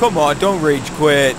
Come on, don't rage quit.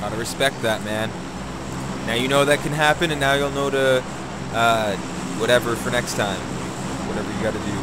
Gotta respect that, man. Now you know that can happen, and now you'll know to, uh, whatever for next time. Whatever you gotta do.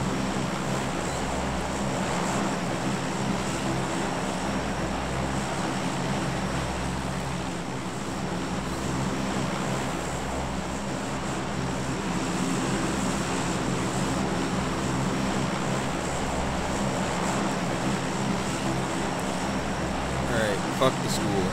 Alright, fuck the school.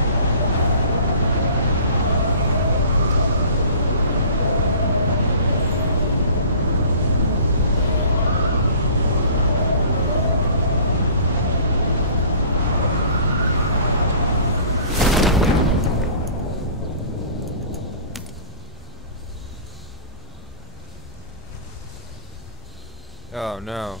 Oh no.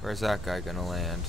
Where's that guy gonna land?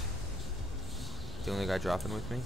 The only guy dropping with me?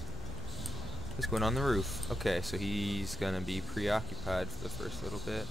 He's going on the roof. Okay, so he's gonna be preoccupied for the first little bit.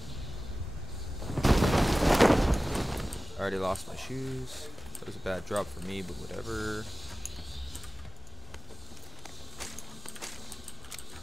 Already lost my shoes. That was a bad drop for me, but whatever.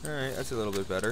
Alright, that's a little bit better.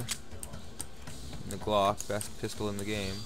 And the Glock, best pistol in the game.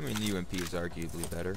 I mean, the UMP is arguably better.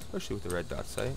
Especially with the red dot sight.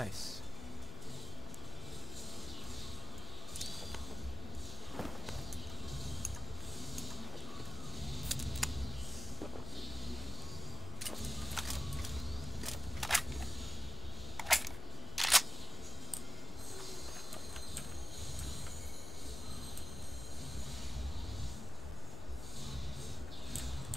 Nice.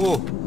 哦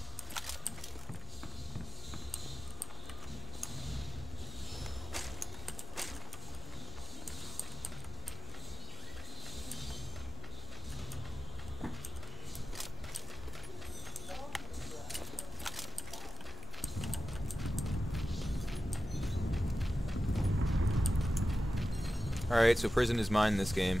Alright, so prison is mine in this game.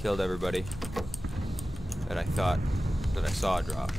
Killed everybody that I thought, that I saw drop.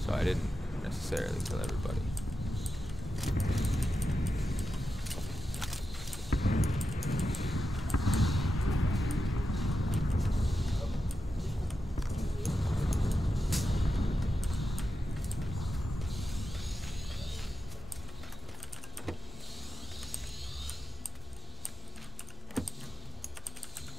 So I didn't necessarily kill everybody.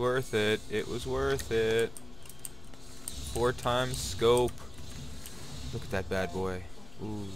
worth it. It was worth it. Four times scope. Look at that bad boy. Ooh.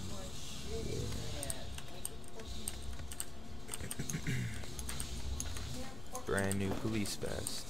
Brand new police vest.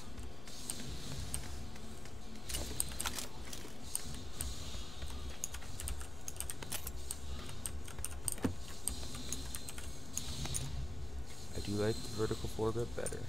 I do like the vertical foregrip better.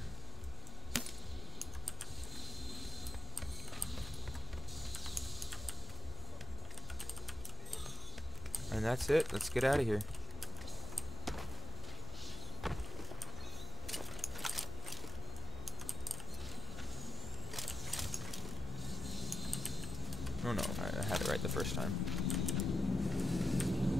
That's it. Let's get out of here.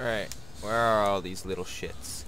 Alright, where are all these little shits?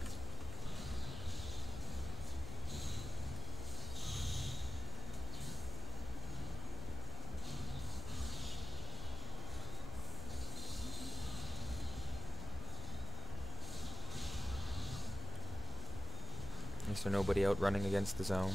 Is there nobody out running against the zone?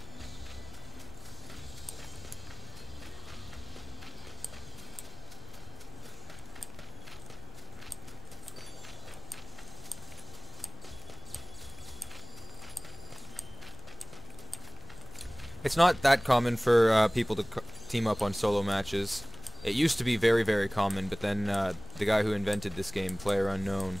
It's not that common for uh, people to team up on solo matches. It used to be very, very common, but then uh, the guy who invented this game, Player Unknown,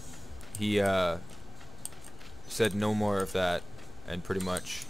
he uh, said no more of that and pretty much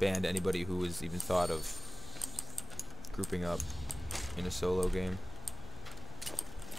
banned anybody who was even thought of grouping up in a solo game.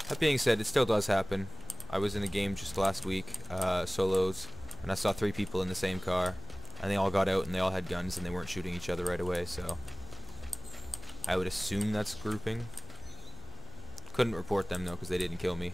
That being said, it still does happen. I was in a game just last week, uh, solos, and I saw three people in the same car, and they all got out and they all had guns and they weren't shooting each other right away, so I would assume that's grouping. Couldn't report them though because they didn't kill me.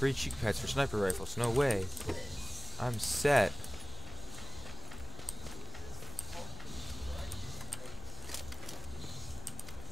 Three cheek pads for sniper rifles. No way. I'm set.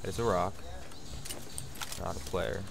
There's a rock. Not a player.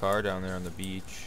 Car down there on the beach.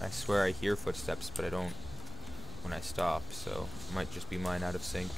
I swear I hear footsteps, but I don't when I stop, so it might just be mine out of sync.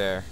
there.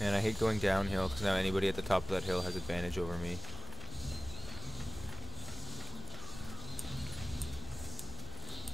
Man, I hate going downhill because now anybody at the top of that hill has advantage over me.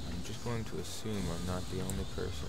I'm just going to assume I'm not the only person.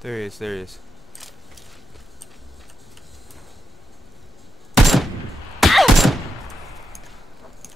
There he is, there he is.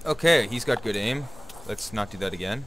Okay, he's got good aim. Let's not do that again.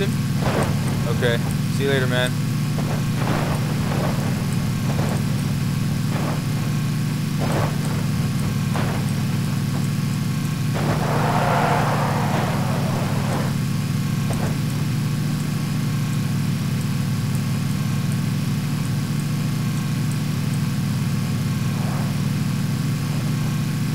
Okay. See you later, man.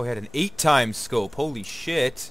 Oh, he had an eight times scope. Holy shit.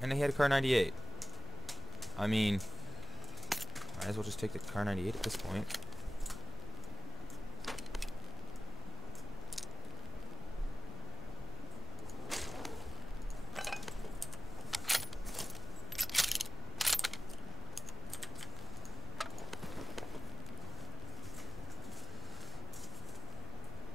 And he had a Kar 98. I mean, might as well just take the Kar 98 at this point.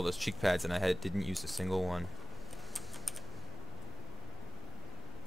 All those cheek pads and I had didn't use a single one.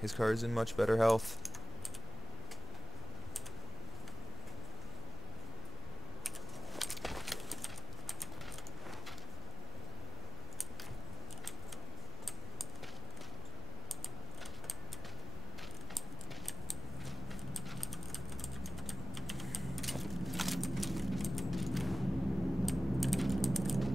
His car is in much better health.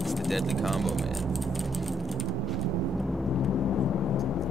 It's the deadly combo, man.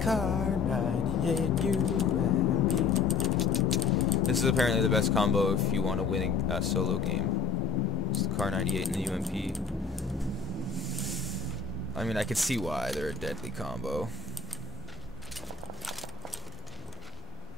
Kar 98 UMP. This is apparently the best combo if you want a solo game. It's the Kar 98 and the UMP. I mean, I can see why they're a deadly combo.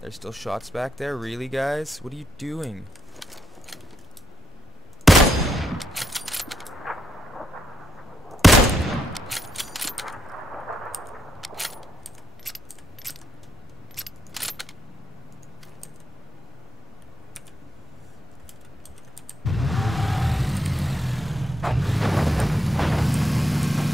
There's still shots back there? Really, guys? What are you doing?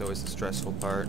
Always the stressful part.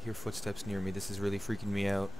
I hear footsteps near me. This is really freaking me out.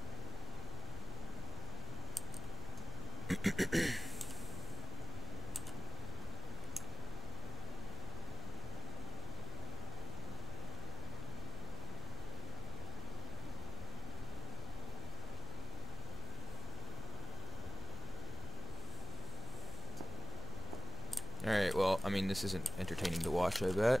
Alright, well, I mean, this isn't entertaining to watch, I bet.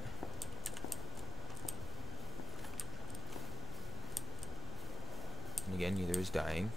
And again, neither is dying.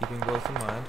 Keeping both in mind.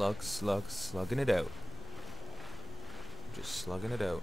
Slug, slug, slugging it out. Just slugging it out.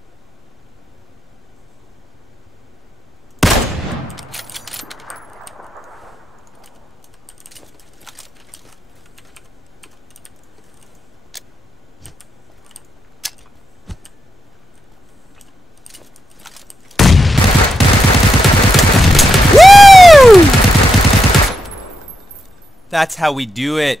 That's how we do it.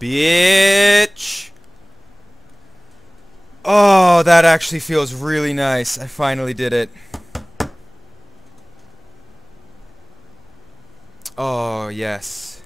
Bitch. Oh, that actually feels really nice. I finally did it. Oh, yes.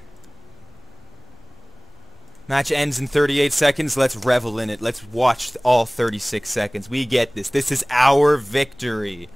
Match ends in 38 seconds. Let's revel in it. Let's watch all 36 seconds. We get this. This is our victory.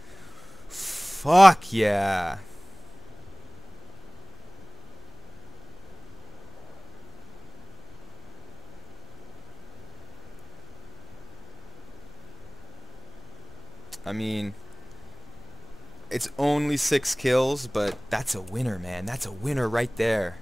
Fuck yeah. I mean, it's only six kills, but that's a winner, man. That's a winner right there.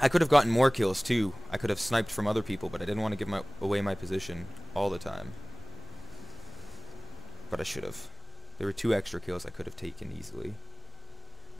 I could have gotten more kills too. I could have sniped from other people, but I didn't want to give my, away my position all the time. But I should have. There were two extra kills I could have taken easily.